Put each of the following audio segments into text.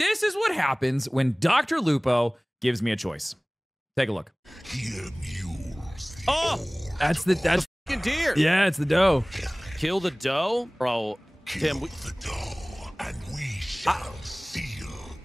This is what happens when Dr. Lupo gives me a choice. Take a look. Oh, That's the that's fucking deer. yeah, it's the doe. Kill the doe, bro. Tim, we, shall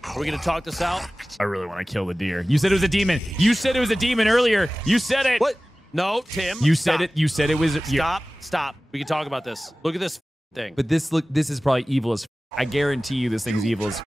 are we gonna talk this out? I really want to kill the deer. You said it was a demon. You said it was a demon earlier. You said it. What? No, Tim. You stop. said it. You said it was. you- Stop. Stop. We can talk about this. Look at this thing. But this look. This is probably evil as. I guarantee you, this thing's evil as.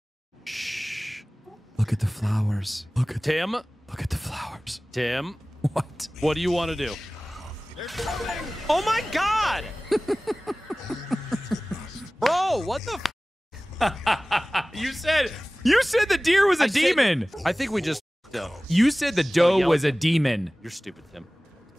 Shh. Look at the flowers. Look at. Tim. Look at the flowers. Tim. What? What do you want to do? Oh my God! Bro, what the? F- You said. You said the deer was a I said- demon. I think we just. Uh, You said the doe was a demon. you're stupid, Tim.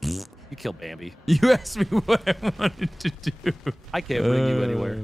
You killed Bambi. You asked me what I wanted to do. I can't bring you anywhere.